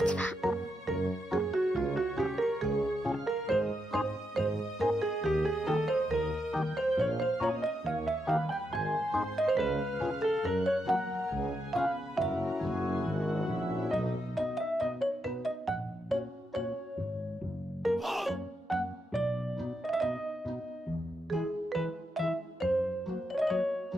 ちは